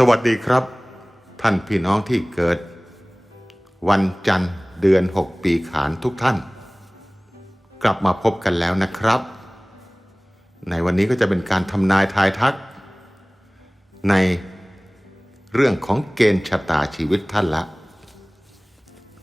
สวัสดีครับ ท่านพี่น้องที่เกิด วันจันทร์เดือน 6 ปีขานทุกท่าน กลับมาพบกันแล้วนะครับ ในวันนี้ก็จะเป็นการทำนายทายทัก ในเรื่องของเกณฑ์ชะตาชีวิตท่านละ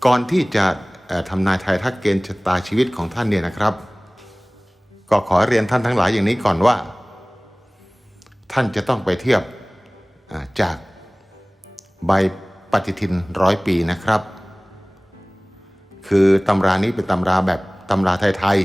ก่อนที่จะทำนายทายทักเกณฑ์ชะตาชีวิตของท่านเนี่ยนะครับ ก็ขอเรียนท่านทั้งหลายอย่างนี้ก่อนว่า ท่านจะต้องไปเทียบ จากใบปฏิทินร้อยปีนะครับ คือตำรานี้เป็นตำราแบบตำราไทย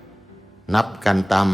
ๆนับกันตาม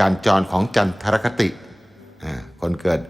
การจรของจันทรคติ คนเกิด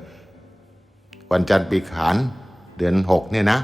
วันจันทร์ปีขานเดือนหกเนี่ยนะ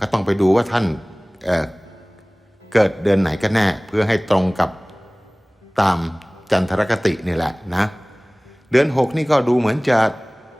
ก็ต้องไปดูว่าท่านเเกิดเดือนไหนกันแน่ เพื่อให้ตรงกับตามจันทรคตินี่แหละนะ เดือน6นี่ก็ดูเหมือนจะ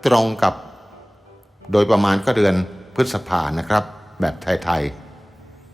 ตรงกับโดยประมาณก็เดือนพฤษภานะครับ แบบไทย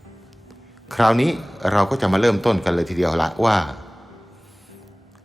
ๆ คราวนี้เราก็จะมาเริ่มต้นกันเลยทีเดียวละว่า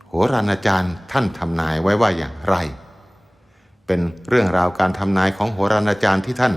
โหราณอาจารย์ท่านทำนายไว้ว่าอย่างไร เป็นเรื่องราวการทำนายของโหราณอาจารย์ที่ท่าน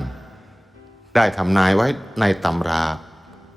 ได้ทำนายไว้ในตำรา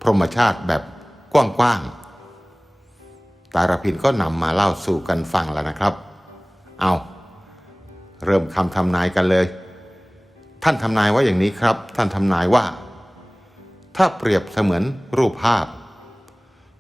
พรหมชาติแบบกว้างๆตารพินก็นำมาเล่าสู่กันฟังแล้วนะครับ เอา เริ่มคำทำนายกันเลย ท่านทำนายว่าอย่างนี้ครับ ท่านทำนายว่า ถ้าเปรียบเสมือนรูปภาพ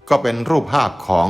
ก็เป็นรูปภาพของ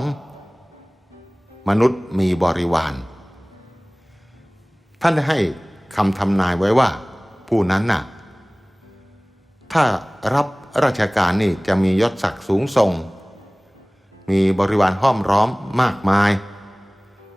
มนุษย์มีบริวาร ท่านได้ให้คำทำนายไว้ว่า ผู้นั้นน่ะ ถ้ารับราชการนี่จะมียศศักดิ์สูงส่ง มีบริวารห้อมร้อมมากมาย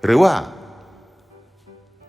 หรือว่า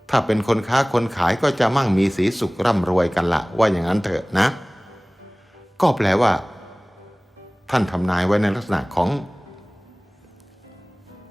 ถ้าเป็นคนค้าคนขายก็จะมั่งมีสีสุขร่ำรวยกันละว่าอย่างนั้นเถอะนะ ก็แปลว่า ท่านทำนายไว้ในลักษณะของ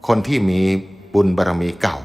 คนที่มีบุญบารมีเก่า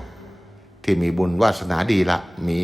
ที่มีบุญวาสนาดีละมี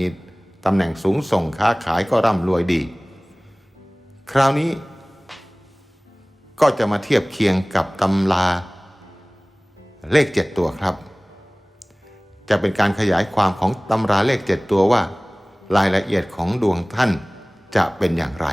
ตำแหน่งสูงส่งค้าขายก็ร่ำรวยดี คราวนี้ ก็จะมาเทียบเคียงกับตำราเลขเจ็ดตัวครับ จะเป็นการขยายความของตำราเลขเจ็ดตัวว่า รายละเอียดของดวงท่านจะเป็นอย่างไร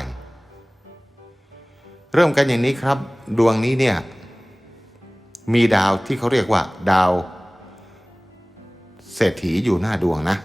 เริ่มกันอย่างนี้ครับ ดวงนี้เนี่ยมีดาวที่เขาเรียกว่า ดาว เศรษฐีอยู่หน้าดวงนะ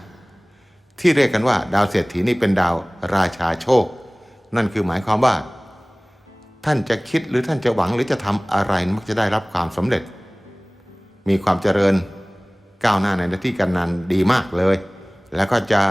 ที่เรียกกันว่า ดาวเศรษฐีนี่เป็นดาวราชาโชค นั่นคือหมายความว่า ท่านจะคิดหรือท่านจะหวังหรือจะทำอะไรมักจะได้รับความสำเร็จ มีความเจริญ ก้าวหน้าในหน้าที่การงานดีมากเลย แล้วก็จะ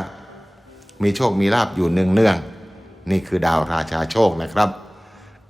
มีโชคมีลาบอยู่เนืองๆนี่คือดาวราชาโชคนะครับ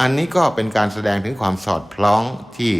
อันนี้ก็เป็นการแสดงถึงความสอดคล้องที่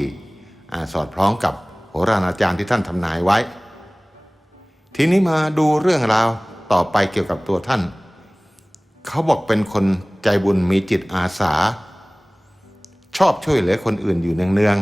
อสอดคล้องกับโหราณอาจารย์ที่ท่านทำนายไว้ ทีนี้มาดูเรื่องราวต่อไปเกี่ยวกับตัวท่าน เขาบอกเป็นคนใจบุญมีจิตอาสา ชอบช่วยเหลือคนอื่นอยู่เนือง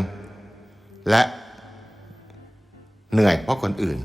ๆและ เหนื่อยเพราะคนอื่น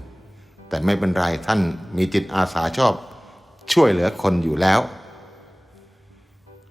แต่ไม่เป็นไรท่านมีจิตอาสาชอบ ช่วยเหลือคนอยู่แล้ว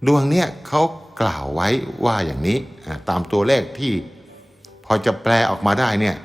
ดวงเนี้ยเขากล่าวไว้ว่าอย่างนี้ตามตัวเลขที่พอจะแปลออกมาได้เนี่ย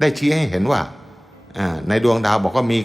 ได้ชี้ให้เห็นว่าในดวงดาวบอกว่ามี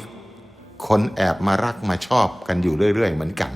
คนแอบมารักมาชอบกันอยู่เรื่อย ๆ เหมือนกัน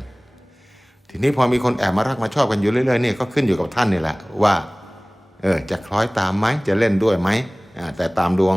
ทีนี้พอมีคนแอบมารักมาชอบกันอยู่เรื่อยๆเนี่ยก็ขึ้นอยู่กับท่านนี่แหละว่าเออจะคล้อยตามไหมจะเล่นด้วยไหมแต่ตามดวง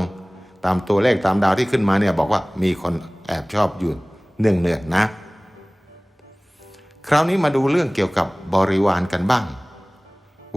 ตามตัวเลขตามดาวที่ขึ้นมาเนี่ยบอกว่ามีคนแอบชอบอยู่เนื่องเนืองๆนะ คราวนี้มาดูเรื่องเกี่ยวกับบริวารกันบ้าง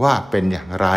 ว่าเป็นอย่างไร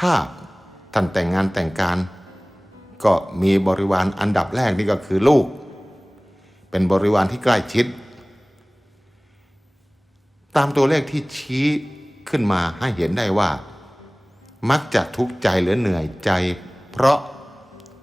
ถ้าท่านแต่งงานแต่งการ ก็มีบริวารอันดับแรกนี่ก็คือลูก เป็นบริวารที่ใกล้ชิด ตามตัวเลขที่ชี้ขึ้นมาให้เห็นได้ว่า มักจะทุกข์ใจหรือเหนื่อยใจ เพราะ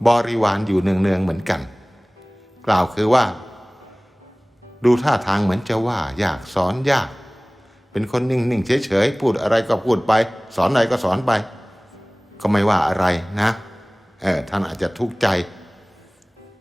บริวารอยู่เนืองๆเหมือนกัน กล่าวคือว่า ดูท่าทางเหมือนจะว่า ยากสอนยาก เป็นคนนิ่งๆเฉยๆพูดอะไรก็พูดไป สอนอะไรก็สอนไป ก็ไม่ว่าอะไรนะเออท่านอาจจะทุกข์ใจ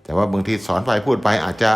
แต่ว่าบางทีสอนไปพูดไปอาจจะ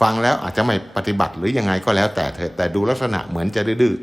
ฟังแล้วอาจจะไม่ปฏิบัติหรือยังไงก็แล้วแต่เถอะแต่ดูลักษณะเหมือนจะดื้อ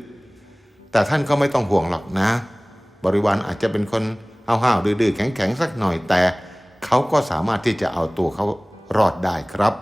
แต่ท่านก็ไม่ต้องห่วงหรอกนะ บริวารอาจจะเป็นคนห้าวๆดื้อแข็งๆสักหน่อยแต่เขาก็สามารถที่จะเอาตัวเขารอดได้ครับ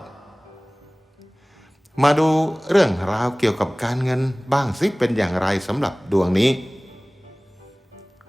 มาดูเรื่องราวเกี่ยวกับการเงินบ้างสิเป็นอย่างไรสำหรับดวงนี้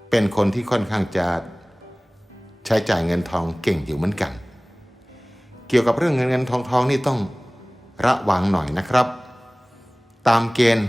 เป็นคนที่ค่อนข้างจะใช้จ่ายเงินทองเก่งอยู่เหมือนกัน เกี่ยวกับเรื่องเงินเงินทองทองนี่ต้องระวังหน่อยนะครับ ตามเกณฑ์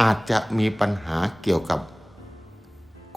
อาจจะมีปัญหาเกี่ยวกับ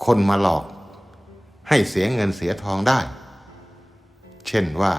คนมาหลอก ให้เสียเงินเสียทองได้ เช่นว่า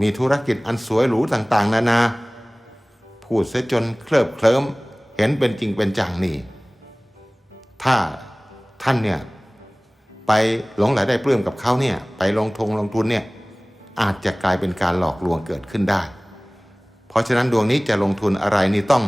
มีธุรกิจอันสวยหรูต่างๆ นานา พูดเสียจนเคลิบเคลิ้มเห็นเป็นจริงเป็นจังนี่ ถ้าท่านเนี่ยไปหลงไหลได้ปลื้มกับเขาเนี่ย ไปลงทงลงทุนเนี่ย อาจจะกลายเป็นการหลอกลวงเกิดขึ้นได้ เพราะฉะนั้นดวงนี้จะลงทุนอะไรนี่ต้อง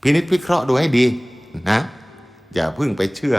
พินิจพิเคราะห์ดูให้ดี นะ อย่าเพิ่งไปเชื่อ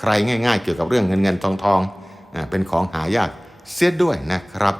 ใครง่าย ๆ เกี่ยวกับเรื่องเงินเงินทองทองเป็นของหายากเสียด้วยนะครับ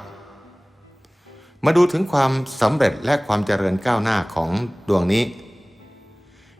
มาดูถึงความสำเร็จและความเจริญก้าวหน้าของดวงนี้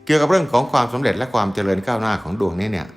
เกี่ยวกับเรื่องของความสำเร็จและความเจริญก้าวหน้าของดวงนี้เนี่ย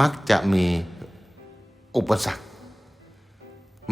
มักจะมีอุปสรรค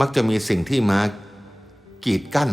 มักจะมีสิ่งที่มากีดกั้น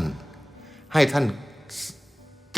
ให้ท่าน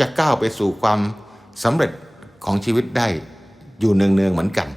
จะก้าวไปสู่ความสำเร็จ ของชีวิตได้อยู่เนืองๆเหมือนกัน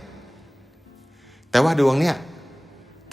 แต่ว่าดวงเนี่ย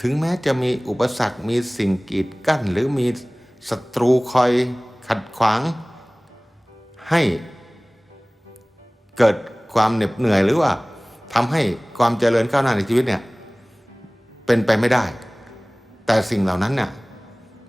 ถึงแม้จะมีอุปสรรคมีสิ่งกีดกั้น หรือมีศัตรูคอยขัดขวาง ให้เกิดความเหน็บเหนื่อยหรือว่าทำให้ความเจริญก้าวหน้าในชีวิตเนี่ยเป็นไปไม่ได้ แต่สิ่งเหล่านั้นเนี่ย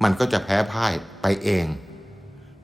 มันก็จะแพ้พ่ายไปเอง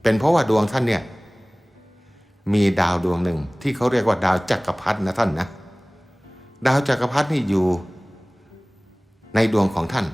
เป็นเพราะว่าดวงท่านเนี่ย มีดาวดวงหนึ่งที่เขาเรียกว่าดาวจักรพรรดินะท่านนะ ดาวจักรพรรดินี่อยู่ในดวงของท่าน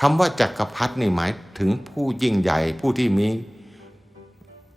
คำว่าจักรพรรดินี่หมายถึงผู้ยิ่งใหญ่ ผู้ที่มี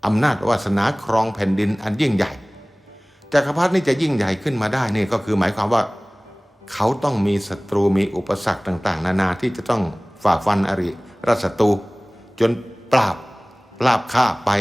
อำนาจวาสนาครองแผ่นดินอันยิ่งใหญ่จักรพรรดินี่จะยิ่งใหญ่ขึ้นมาได้นี่ก็คือหมายความว่าเขาต้องมีศัตรูมีอุปสรรคต่าง ๆ นานาที่จะต้องฝ่าฟันอริราชศัตรูจนปราบลาบคาไป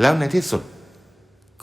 แล้วในที่สุด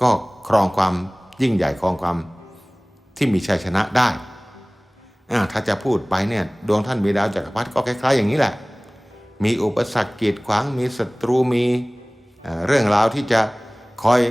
ก็ครองความยิ่งใหญ่ครองความที่มีชัยชนะได้ ถ้าจะพูดไปเนี่ยดวงท่านมีดาวจักรพรรดิก็คล้ายๆอย่างนี้แหละ มีอุปสรรคกีดขวางมีศัตรูมีเรื่องราวที่จะคอย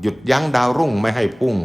หยุดยั้งดาวรุ่งไม่ให้พุ่ง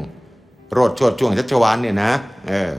โรดชดช่วงชัชวานเนี่ยนะเออ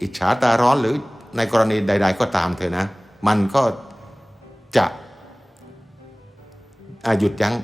อิจฉาตาร้อนหรือในกรณีใด ๆ ก็ตามเถอะนะ มันก็จะ หยุดยั้ง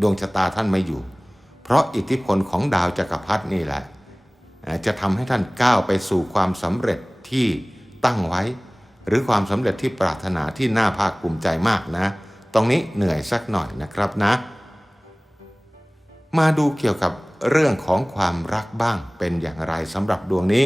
ดวงชะตาท่านไม่อยู่ เพราะอิทธิพลของดาวจักรพรรดินี่แหละอะจะทำให้ท่านก้าวไปสู่ความสำเร็จที่ตั้งไว้ หรือความสำเร็จที่ปรารถนาที่น่าภาคภูมิใจมากนะ ตรงนี้เหนื่อยสักหน่อยนะครับนะ มาดูเกี่ยวกับเรื่องของความรักบ้างเป็นอย่างไรสำหรับดวงนี้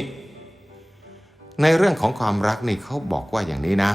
ในเรื่องของความรักนี่เขาบอกว่าอย่างนี้นะ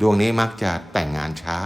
ดวงนี้มักจะแต่งงานช้า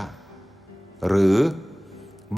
หรือ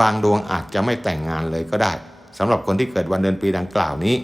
บางดวงอาจจะไม่แต่งงานเลยก็ได้สำหรับคนที่เกิดวันเดือนปีดังกล่าวนี้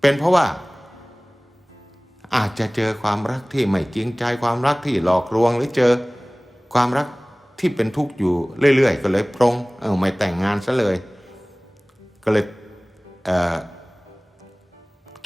เป็นเพราะว่า อาจจะเจอความรักที่ไม่จริงใจความรักที่หลอกลวง หรือเจอความรักที่เป็นทุกข์อยู่เรื่อยๆ ก็เลยปรงเออไม่แต่งงานซะเลย ก็เลยเ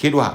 คิดว่า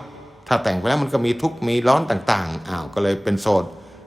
ถ้าแต่งไปแล้วมันก็มีทุกข์มีร้อนต่างๆอ้าวก็เลยเป็นโสด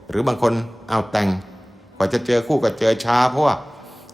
หรือบางคนเอาแต่ง กว่าจะเจอคู่ก็เจอช้า เพราะว่า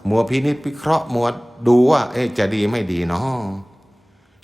มัวพินิจพิเคราะห์มัวดูว่าเอ๊จะดีไม่ดีเนาะ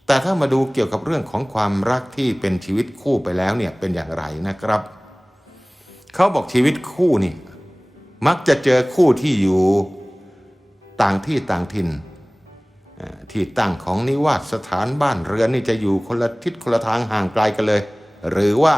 แต่ถ้ามาดูเกี่ยวกับเรื่องของความรักที่เป็นชีวิตคู่ไปแล้วเนี่ยเป็นอย่างไรนะครับ เขาบอกชีวิตคู่นี่มักจะเจอคู่ที่อยู่ต่างที่ต่างถิ่นที่ตั้งของนิวาสสถานบ้านเรือนนี่จะอยู่คนละทิศคนละทางห่างไกลกันเลย หรือว่า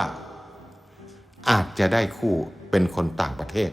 อาจจะได้คู่เป็นคนต่างประเทศ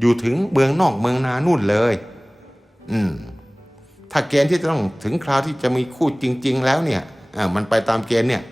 อยู่ถึงเมืองนอกเมืองนานู่นเลย อืม ถ้าเกณฑ์ที่จะต้องถึงคราวที่จะมีคู่จริง ๆ แล้วเนี่ยอ่ามันไปตามเกณฑ์เนี่ย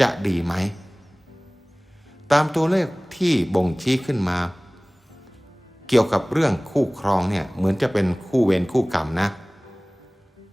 จะดีไหม ตามตัวเลขที่บ่งชี้ขึ้นมา เกี่ยวกับเรื่องคู่ครองเนี่ย เหมือนจะเป็นคู่เวรคู่กรรมนะ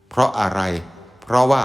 เพราะอะไร เพราะว่า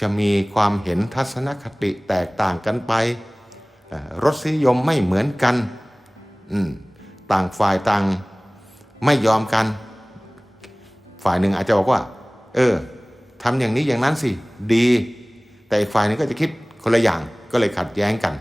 จะมีความเห็นทัศนคติแตกต่างกันไป รสนิยมไม่เหมือนกัน อืม ต่างฝ่ายต่างไม่ยอมกัน ฝ่ายหนึ่งอาจจะบอกว่า เออทำอย่างนี้อย่างนั้นสิดี แต่อีกฝ่ายนึงก็จะคิดคนละอย่างก็เลยขัดแย้งกัน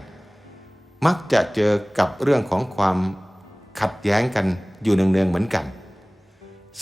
มักจะเจอกับเรื่องของความขัดแย้งกันอยู่เนืองๆเหมือนกัน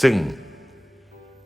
ซึ่ง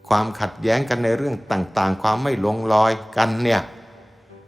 ความขัดแย้งกันในเรื่องต่างๆ ความไม่ลงรอยกันเนี่ย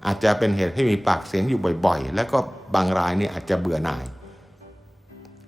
อาจจะเป็นเหตุให้มีปากเสียงอยู่บ่อยๆ แล้วก็บางรายเนี่ยอาจจะเบื่อหน่าย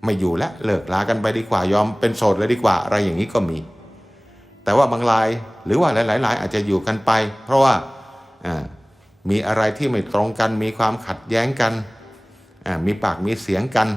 ไม่อยู่แล้วเลิกลากันไปดีกว่ายอมเป็นโสดเลยดีกว่าอะไรอย่างนี้ก็มี แต่ว่าบางรายหรือว่าหลายๆรายอาจจะอยู่กันไป เพราะว่ามีอะไรที่ไม่ตรงกัน มีความขัดแย้งกันมีปากมีเสียงกัน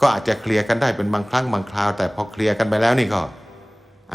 ก็อาจจะเคลียร์กันได้เป็นบางครั้งบางคราว แต่พอเคลียร์กันไปแล้วนี่ก็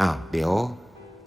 อ้าวเดี๋ยว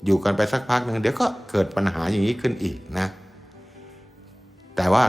อยู่กันไปสักพักหนึ่งเดี๋ยวก็เกิดปัญหาอย่างนี้ขึ้นอีกนะ แต่ว่า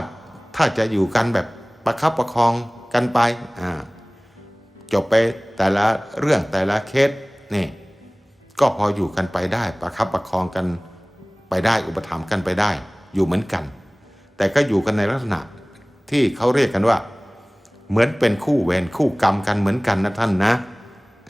ถ้าจะอยู่กันแบบประคับประคองกันไปอ่า จบไปแต่ละเรื่องแต่ละเคสนี่ก็พออยู่กันไปได้ ประคับประคองกันไปได้อุปถัมภ์กันไปได้ อยู่เหมือนกัน แต่ก็อยู่กันในลักษณะที่เขาเรียกกันว่า เหมือนเป็นคู่เวรคู่กรรมกันเหมือนกันนะท่านนะ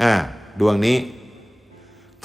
อ่าดวงนี้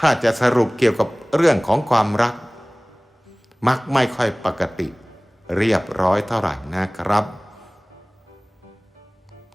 ถ้าจะสรุปเกี่ยวกับเรื่องของความรัก มักไม่ค่อยปกติ เรียบร้อยเท่าไหร่นะครับ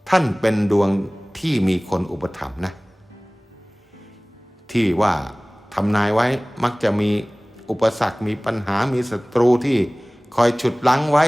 ท่านเป็นดวง ที่มีคนอุปถัมภ์นะ ที่ว่าทำนายไว้มักจะมีอุปสรรคมีปัญหามีศัตรูที่คอยฉุดลั้งไว้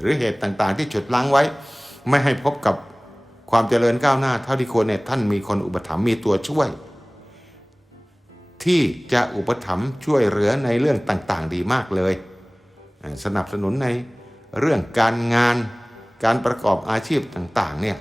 หรือเหตุต่างๆ ที่ฉุดลั้งไว้ ไม่ให้พบกับความเจริญก้าวหน้า เท่าที่ควรเนี่ยท่านมีคนอุปถัมภ์มีตัวช่วย ที่จะอุปถัมภ์ช่วยเหลือในเรื่องต่างๆ ดีมากเลย สนับสนุนในเรื่องการงานการประกอบอาชีพต่างๆเนี่ย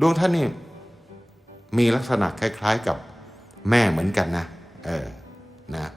ดวงท่านนี่มีลักษณะคล้าย ๆกับแม่เหมือนกันนะเออนะ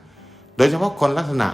โดยเฉพาะคนลักษณะ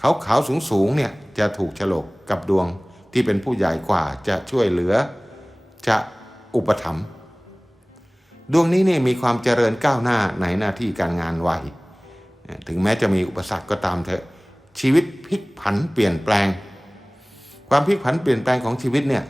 ขาวขาวสูงสูงๆเนี่ยจะถูกฉลกกับดวงที่เป็นผู้ใหญ่กว่าจะช่วยเหลือจะอุปถัมภ์ดวงนี้เนี่ยมีความเจริญก้าวหน้าในหน้าที่การงานไวถึงแม้จะมีอุปสรรคก็ตามเถอะชีวิตพลิกผันเปลี่ยนแปลง ความพลิกผันเปลี่ยนแปลงของชีวิตเนี่ย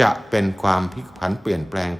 จะเป็นความพลิกผันเปลี่ยนแปลง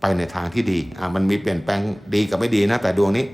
ไปในทางที่ดีอ่ามันมีเปลี่ยนแปลงดีกับไม่ดีนะแต่ดวงนี้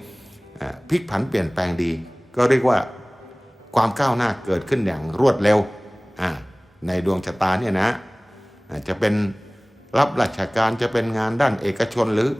อ่าพลิกผันเปลี่ยนแปลงดี ก็เรียกว่าความก้าวหน้าเกิดขึ้นอย่างรวดเร็วอ่าในดวงชะตาเนี่ยนะอ่าจะเป็นรับราชการจะเป็นงานด้านเอกชนหรือ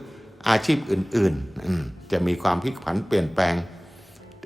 อาชีพอื่นๆอืมจะมีความพลิกผันเปลี่ยนแปลง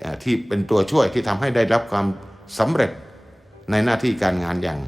อ่าที่เป็นตัวช่วยที่ทำให้ได้รับความสำเร็จในหน้าที่การงานอย่าง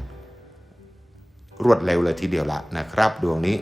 รวดเร็วเลยทีเดียวละนะครับ ดวงนี้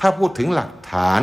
ถ้าพูดถึงหลักฐาน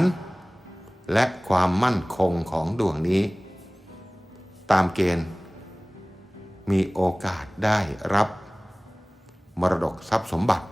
และความมั่นคงของดวงนี้ ตามเกณฑ์ มีโอกาสได้รับ มรดกทรัพย์สมบัติ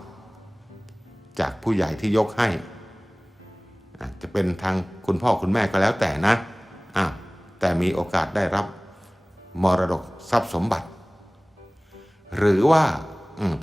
จากผู้ใหญ่ที่ยกให้อาจจะเป็นทางคุณพ่อคุณแม่ก็แล้วแต่นะอะแต่มีโอกาสได้รับ มรดกทรัพย์สมบัติ หรือว่า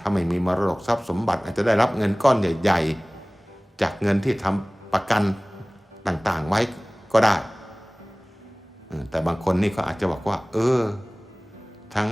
ถ้าไม่มีมรดกทรัพย์สมบัติ อาจจะได้รับเงินก้อนใหญ่ ๆ จากเงินที่ทำประกันต่างๆไว้ก็ได้ แต่บางคนนี่เขาอาจจะบอกว่า เออ ทั้ง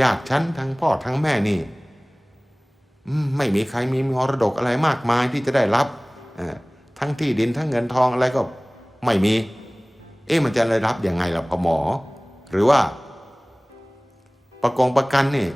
ญาติฉันทั้งพ่อทั้งแม่นี่ไม่มีใครมีมรดกอะไรมากมายที่จะได้รับออทั้งที่ดินทั้งเงินทองอะไรก็ไม่มี เอ๊ะมันจะได้รับยังไงล่ะพอหมอ หรือว่า ประกงประกันนี่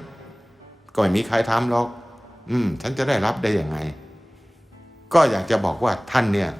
ก็ไม่มีใครทำหรอก อืม ฉันจะได้รับได้ยังไง ก็อยากจะบอกว่าท่านเนี่ย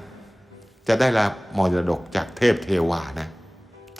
จะได้รับมรดกจากเทพเทวานะ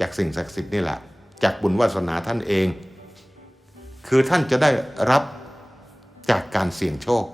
จากสิ่งศักดิ์สิทธิ์นี่แหละ จากบุญวาสนาท่านเอง คือท่านจะได้รับจากการเสี่ยงโชค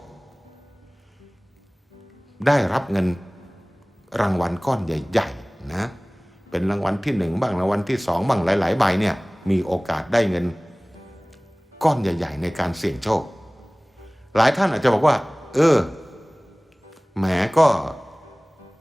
ได้รับเงินรางวัลก้อนใหญ่ ๆ นะ เป็นรางวัลที่หนึ่งบ้างรางวัลที่สองบ้างหลาย ๆ ใบเนี่ย มีโอกาสได้เงิน ก้อนใหญ่ ๆ ในการเสี่ยงโชค หลายท่านอาจจะบอกว่า เออแหมก็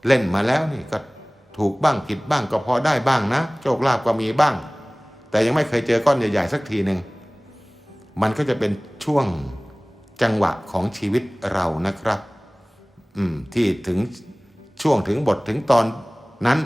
เล่นมาแล้วนี่ก็ถูกบ้างผิดบ้างก็พอได้บ้างนะ โชคลาภก็มีบ้าง แต่ยังไม่เคยเจอก้อนใหญ่ ๆ สักทีหนึ่งมันก็จะเป็นช่วงจังหวะของชีวิตเรานะครับ อืมที่ถึงช่วงถึงบทถึงตอนนั้น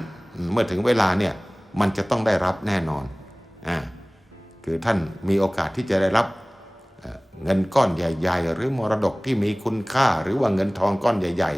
เมื่อถึงเวลาเนี่ย มันจะต้องได้รับแน่นอน อ่า คือท่านมีโอกาสที่จะได้รับเงินก้อนใหญ่ ๆ หรือมรดกที่มีคุณค่า หรือว่าเงินทองก้อนใหญ่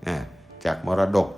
ๆจากมรดก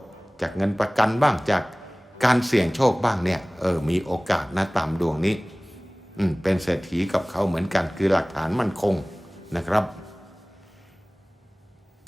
จากเงินประกันบ้างจากการเสี่ยงโชคบ้างเนี่ยเออมีโอกาสนะตามดวงนี้อเป็นเศรษฐีกับเขาเหมือนกัน คือหลักฐานมั่นคงนะครับ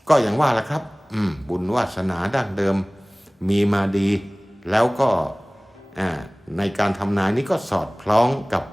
ก็อย่างว่าละครับ บุญวาสนาดั้งเดิมมีมาดี แล้วก็ในการทำนายนี้ก็สอดคล้องกับ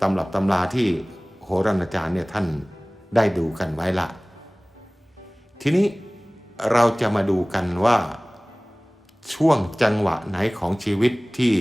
ตำรับตำราที่โหราจารย์เนี่ยท่านได้ดูกันไว้ละ ทีนี้เราจะมาดูกันว่าช่วงจังหวะไหนของชีวิตที่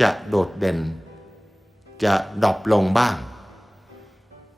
จะโดดเด่น จะดรอปลงบ้าง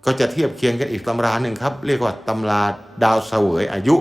ก็จะเทียบเคียงกันอีกตำราหนึ่งครับ เรียกว่าตำราดาวเสวยอายุ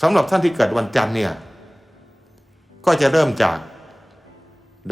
สำหรับท่านที่เกิดวันจันทร์เนี่ยก็จะเริ่มจาก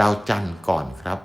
ดาวจันทร์ก่อนครับ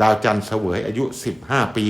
ดาวจันทร์เสวยอายุ 15 ปี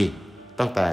ตั้งแต่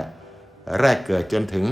แรกเกิดจนถึง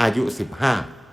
อายุ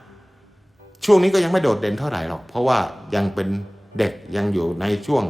15 ช่วงนี้ก็ยังไม่โดดเด่นเท่าไหร่หรอก เพราะว่ายังเป็นเด็กยังอยู่ในช่วง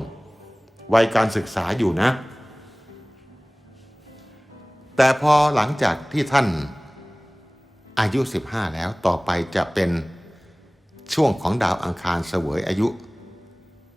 วัยการศึกษาอยู่นะ แต่พอหลังจากที่ท่านอายุ 15 แล้วต่อไปจะเป็นช่วงของดาวอังคารเสวยอายุ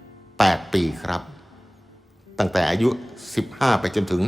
8 ปีครับ ตั้งแต่อายุ 15 ไปจนถึง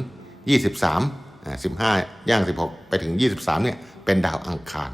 23อ่า15 ย่าง 16 ไปถึง 23 เนี่ยเป็นดาวอังคาร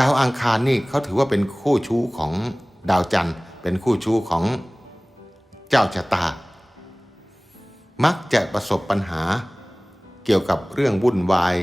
ดาวอังคารนี่เขาถือว่าเป็นคู่ชู้ของดาวจันทร์ เป็นคู่ชู้ของเจ้าชะตา มักจะประสบปัญหาเกี่ยวกับเรื่องวุ่นวาย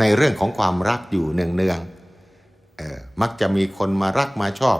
ในเรื่องของความรักอยู่เนืองๆเอ่อมักจะมีคนมารักมาชอบ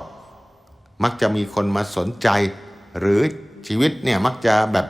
มักจะมีคนมาสนใจหรือ ชีวิตเนี่ยมักจะแบบ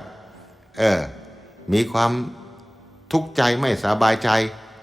เออมีความทุกข์ใจไม่สบายใจ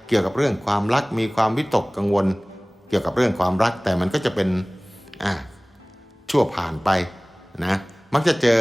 เกี่ยวกับเรื่องความรัก มีความวิตกกังวล เกี่ยวกับเรื่องความรัก แต่มันก็จะเป็นอ่าชั่วผ่านไปนะมักจะเจอ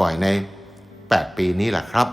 บ่อยๆใน 8 ปีนี้แหละครับ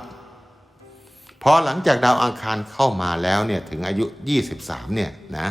พอหลังจากดาวอังคารเข้ามาแล้วเนี่ยถึงอายุ 23เนี่ยนะ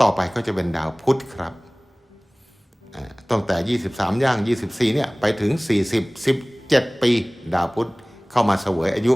ต่อไปก็จะเป็นดาวพุธครับ ตั้งแต่ 23 ย่าง 24 เนี่ย ไปถึง 40 17 ปี ดาวพุธเข้ามาเสวยอายุ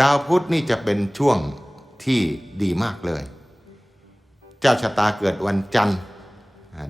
ดาวพุธนี่จะเป็นช่วงที่ดีมากเลย เจ้าชะตาเกิดวันจันทร์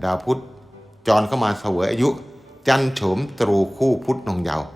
ดาวพุธจรเข้ามาเสวยอายุ จันโฉมตรูคู่พุธนงเยาว์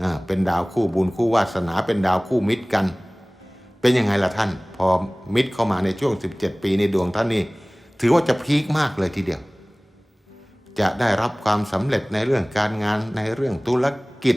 อ่าเป็นดาวคู่บุญคู่วาสนาเป็นดาวคู่มิตรกัน เป็นยังไงล่ะท่าน พอมิตรเข้ามาในช่วง 17 ปีในดวงท่านนี่ถือว่าจะพีคมากเลยทีเดียว จะได้รับความสำเร็จในเรื่องการงานในเรื่องธุรกิจ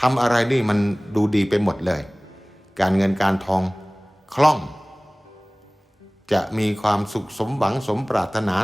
ทำอะไรนี่มันดูดีไปหมดเลย การเงินการทองคล่อง จะมีความสุขสมหวังสมปรารถนา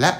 และ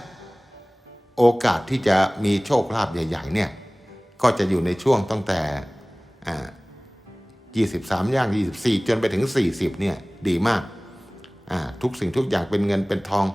โอกาสที่จะมีโชคลาภใหญ่ ๆ เนี่ย ก็จะอยู่ในช่วงตั้งแต่23 ย่าง 24 จนไปถึง 40 เนี่ย ดีมาก ทุกสิ่งทุกอย่างเป็นเงินเป็นทอง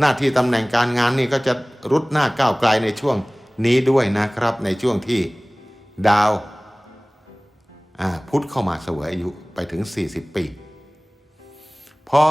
หน้าที่ตำแหน่งการงานนี่ก็จะรุดหน้าก้าวไกลในช่วงนี้ด้วยนะครับ ในช่วงที่ดาวาพุธเข้ามาเสวยอายุไปถึง 40 ปี พอ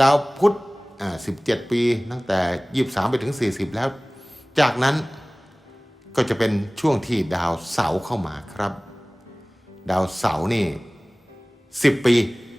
ดาวพุธอ่า17 ปีตั้งแต่ 23 ไปถึง 40 แล้ว จากนั้นก็จะเป็นช่วงที่ดาวเสาเข้ามาครับ ดาวเสานี่ 10 ปี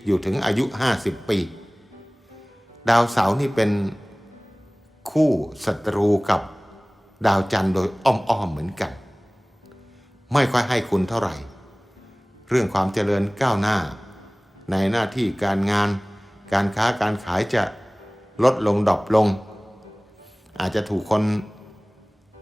อยู่ถึงอายุ 50 ปี ดาวเสานี่เป็น คู่ศัตรูกับดาวจันทร์โดยอ้อมๆเหมือนกัน ไม่ค่อยให้คุณเท่าไหร่ เรื่องความเจริญก้าวหน้า ในหน้าที่การงาน การค้าการขายจะลดลงดรอปลง อาจจะถูกคน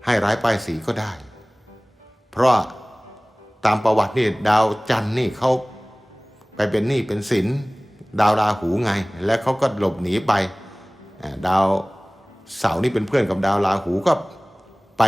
ให้ร้ายป้ายสีก็ได้ เพราะตามประวัตินี่ดาวจันทร์นี่เขาไปเป็นหนี้เป็นสิน ดาวราหูไง และเขาก็หลบหนีไปดาว เสาร์นี่เป็นเพื่อนกับดาวราหูก็ไป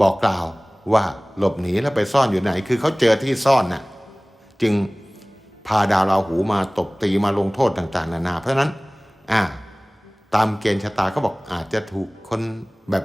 บอกกล่าวว่าหลบหนีแล้วไปซ่อนอยู่ไหน คือเขาเจอที่ซ่อนน่ะจึงพาดาวราหูมาตบตีมาลงโทษต่าง ๆ นานา เพราะนั้น อ่า ตามเกณฑ์ชะตาเขาบอกอาจจะถูกคนแบบ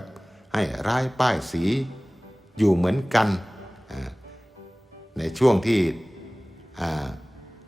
ให้ร้ายป้ายสีอยู่เหมือนกัน ในช่วงที่า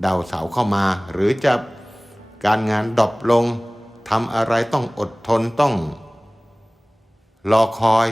ดาวเสาเข้ามา หรือจะการงานดรอปลง ทำอะไรต้องอดทนต้อง รอคอย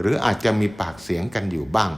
หรืออาจจะมีปากเสียงกันอยู่บ้าง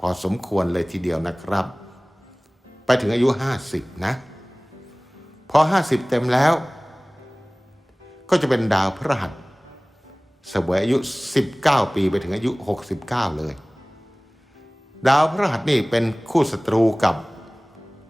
พอสมควรเลยทีเดียวนะครับ ไปถึงอายุ 50 นะ พอ 50 เต็มแล้ว ก็จะเป็นดาวพฤหัสเสวยอายุ 19 ปีไปถึงอายุ 69 เลย ดาวพฤหัสนี่เป็นคู่ศัตรูกับ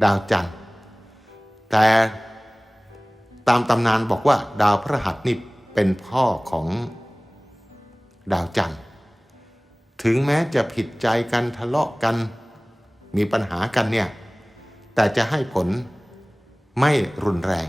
ดาวจันทร์แต่ ตามตำนานบอกว่าดาวพฤหัสนี่เป็นพ่อของดาวจันทร์ถึงแม้จะผิดใจกันทะเลาะกันมีปัญหากันเนี่ยแต่จะให้ผลไม่รุนแรง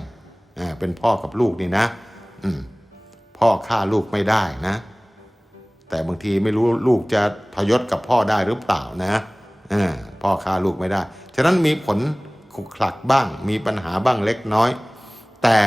อ่าเป็นพ่อกับลูกนี่นะอืมพ่อฆ่าลูกไม่ได้นะ แต่บางทีไม่รู้ลูกจะทยศกับพ่อได้หรือเปล่านะอ่าพ่อฆ่าลูกไม่ได้ ฉะนั้นมีผลขุกขลักบ้าง มีปัญหาบ้างเล็กน้อย แต่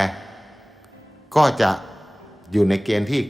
ก็จะอยู่ในเกณฑ์ที่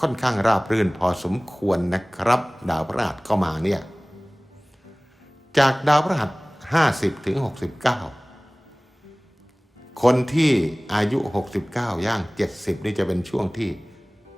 ค่อนข้างราบรื่นพอสมควรนะครับ ดาวพฤหัสเข้ามาเนี่ยจากดาวพฤหัส50ถึง69 คนที่อายุ 69 ย่าง 70 นี่จะเป็นช่วงที่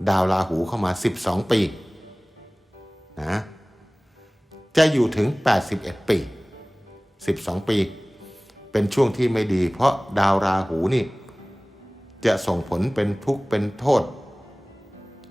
ดาวราหูเข้ามา 12 ปีนะจะอยู่ถึง 81 ปี 12 ปี เป็นช่วงที่ไม่ดี เพราะดาวราหูนี่ จะส่งผลเป็นทุกข์เป็นโทษ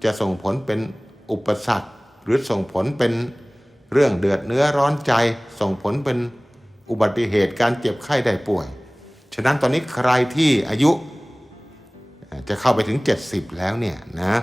จะส่งผลเป็นอุปสรรค หรือส่งผลเป็นเรื่องเดือดเนื้อร้อนใจ ส่งผลเป็นอุบัติเหตุการเจ็บไข้ได้ป่วย ฉะนั้นตอนนี้ใครที่อายุ จะเข้าไปถึง 70 แล้วเนี่ยนะ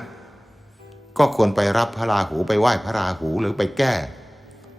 ก็ควรไปรับพระราหูไปไหว้พระราหูหรือไปแก้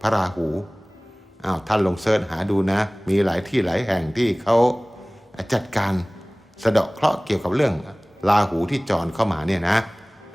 พระราหูอ้าวท่านลงเสิร์ชหาดูนะ มีหลายที่หลายแห่งที่เขาจัดการ สะเดาะเคราะห์เกี่ยวกับเรื่องราหูที่จรเข้ามาเนี่ยนะ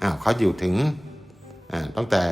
อ้าวเขาอยู่ถึงตั้งแต่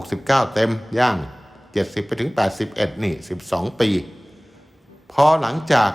69 เต็มย่าง 70 ไปถึง 81 นี่ 12 ปี พอหลังจาก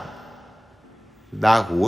ดาวหู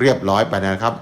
เรียบร้อยไปนะครับ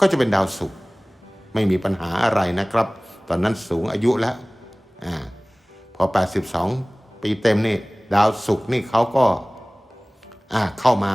ก็จะเป็นดาวศุกร์ไม่มีปัญหาอะไรนะครับ ตอนนั้นสูงอายุแล้วอาพอ 82 ปีเต็มนี่ ดาวศุกร์นี่เขาก็อ่าเข้ามา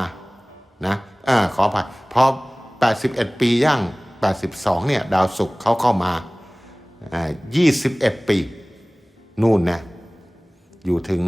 นะอ่าขออภัยพอ 81 ปีย่าง 82 เนี่ย ดาวศุกร์เขาเข้ามาอ่า21 ปี นู่นนะ อยู่ถึง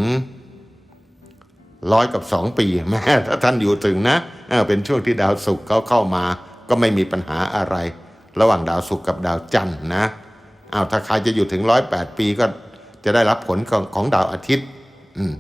ร้อยกับสองปีแม้ถ้าท่านอยู่ถึงนะเเป็นช่วงที่ดาวศุกร์เขาเข้ามา ก็ไม่มีปัญหาอะไร ระหว่างดาวศุกร์กับดาวจันทร์นะอ้าวถ้าใครจะอยู่ถึงร้อยแปดปีก็จะได้รับผลของของดาวอาทิตย์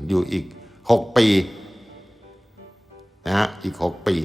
อยู่อีกหกปี นะฮะอีกหกปี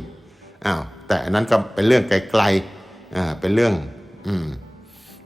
อ้าวแต่อันนั้นก็เป็นเรื่องไกลๆอ่าเป็นเรื่องอืม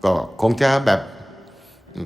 ก็คงจะแบบ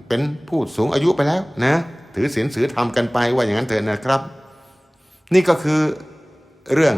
เป็นผู้สูงอายุไปแล้วนะถือศีลถือธรรมกันไปว่าอย่างนั้นเถอะนะครับ นี่ก็คือเรื่อง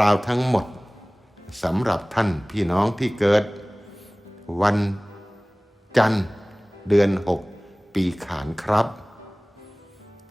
ราวทั้งหมดสำหรับท่านพี่น้องที่เกิด วันจันทร์เดือน 6 ปีขานครับ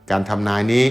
การทำนายนี้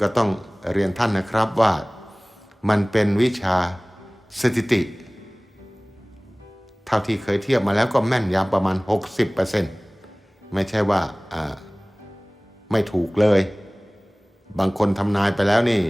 ก็ต้องเรียนท่านนะครับว่า มันเป็นวิชาสถิติ เท่าที่เคยเทียบมาแล้วก็แม่นยำประมาณ 60%ไม่ใช่ว่าไม่ถูกเลย บางคนทำนายไปแล้วนี่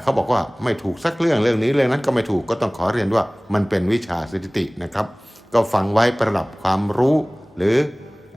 เขาบอกว่าไม่ถูกสักเรื่องเรื่องนี้เรื่องนั้นก็ไม่ถูกก็ต้องขอเรียนว่ามันเป็นวิชาสถิตินะครับ ก็ฟังไว้ประดับความรู้ หรือ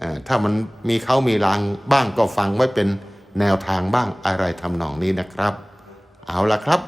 อถ้ามันมีเขามีรางบ้างก็ฟังไว้เป็นแนวทางบ้างอะไรทำนองนี้นะครับ เอาละครับ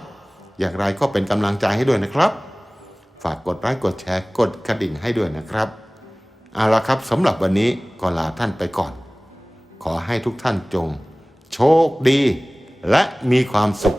อย่างไรก็เป็นกำลังใจให้ด้วยนะครับ ฝากกดไลค์กดแชร์กดกระดิ่งให้ด้วยนะครับเอาละครับสำหรับวันนี้ก็ลาท่านไปก่อน ขอให้ทุกท่านจง โชคดี และมีความสุข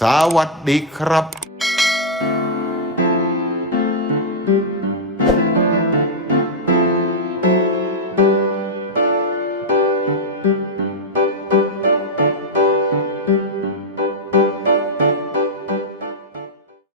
สวัสดีครับ